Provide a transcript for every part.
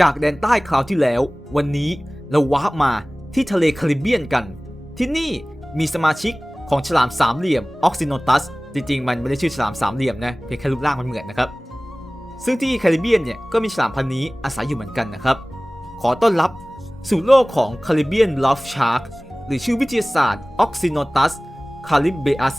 จากแดนใต้คราวที่แล้ว วันนี้เราว้าร์ปมาที่ทะเลแคริบเบียนกัน ที่นี่มีสมาชิกของฉลามสามเหลี่ยมออกซิโนตัสจริงๆ มันไม่ได้ชื่อฉลามสามเหลี่ยมนะเพียงแค่รูปร่างมันเหมือนนะครับ ซึ่งที่แคริบเบียนเนี่ยก็มีฉลามพันธุ์นี้อาศัยอยู่เหมือนกันนะครับ ขอต้อนรับสู่โลกของ Caribbean Love Shark หรือชื่อวิทยาศาสตร์ Oxynotus caribeus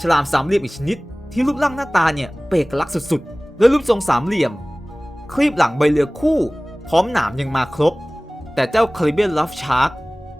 ฉลามสามเหลี่ยมอีกชนิด ที่รูปร่างหน้าตาเนี่ยเปรกลักษณ์สุดๆ และรูปทรงสามเหลี่ยม ครีบหลังใบเรือคู่ พร้อมหนามยังมาครบ แต่เจ้า Caribbean Love Shark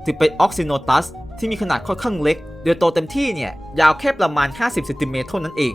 ถือเป็น Oxynotus ที่มีขนาดค่อนข้างเล็ก โดยโตเต็มที่เนี่ย ยาวแค่ประมาณ 50เซนติเมตรเท่านั้นเอง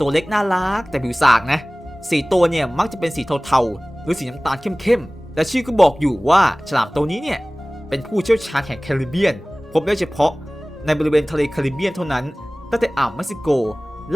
ตัวเล็กน่ารักแต่ผิวสากนะ สีตัวเนี่ยมักจะเป็นสีเทาๆ หรือสีน้ำตาลเข้มๆ และชื่อก็บอกอยู่ว่าฉลามตัวนี้เนี่ย เป็นผู้เชี่ยวชาญแห่งแคริบเบียน พบได้เฉพาะในบริเวณทะเลแคริบเบียนเท่านั้น ตั้งแต่อ่าวเม็กซิโก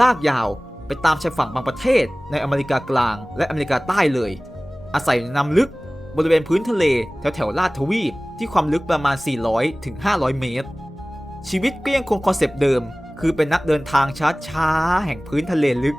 ลากยาว ไปตามชายฝั่งบางประเทศในอเมริกากลาง และอเมริกาใต้เลย อาศัยในน้ำลึกบริเวณพื้นทะเลแถวแถวลาดทวีปที่ความลึกประมาณ 400 ถึง 500 เมตร ชีวิตก็ยังคงคอนเซปต์เดิม คือเป็นนักเดินทางช้าๆ แห่งพื้นทะเลลึก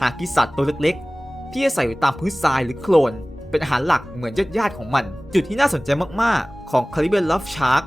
หากิสัตว์ตัวเล็กๆ ที่อาศัยอยู่ตามพื้นทรายหรือโคลน เป็นอาหารหลักเหมือนญาติๆของมัน จุดที่น่าสนใจมากๆ ของ Caribbean Love Shark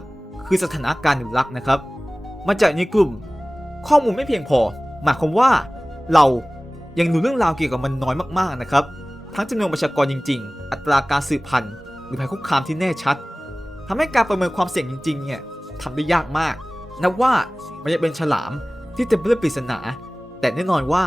คือสถานะการอนุรักนะครับ มาจากในกลุ่ม ข้อมูลไม่เพียงพอ หมายความว่า เรายังรู้เรื่องราวเกี่ยวกับมันน้อยมากๆนะครับ ทั้งจำนวนประชากรจริง ๆ อัตราการสืบพันธุ์หรือภัยคุกคามที่แน่ชัดทำให้การประเมินความเสี่ยงจริงๆเนี่ยทำได้ยากมาก นับว่ามันจะเป็นฉลามที่เต็มไปด้วยปริศนา แต่แน่นอนว่า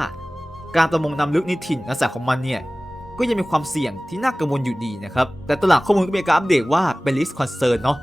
การประมงน้ำลึกในถิ่นอาศัยของมันเนี่ยก็ยังมีความเสี่ยงที่น่ากังวลอยู่ดีนะครับ แต่ตลาดข้อมูลก็มีการอัปเดตว่าเป็น risk concern เนาะ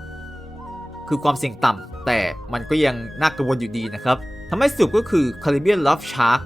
คือความเสี่ยงต่ำแต่มันก็ยังน่ากังวลอยู่ดีนะครับทำให้สรุปก็คือ Caribbean Love Shark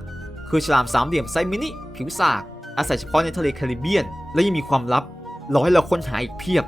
คือฉลามสามเหลี่ยมไซส์มินิ ผิวสาก อาศัยเฉพาะในทะเลแคริบเบียน และยังมีความลับรอให้เราค้นหาอีกเพียบ